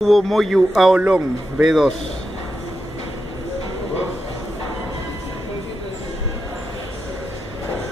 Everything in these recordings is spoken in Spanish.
Hubo Moyu Aolong B2.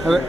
A ver.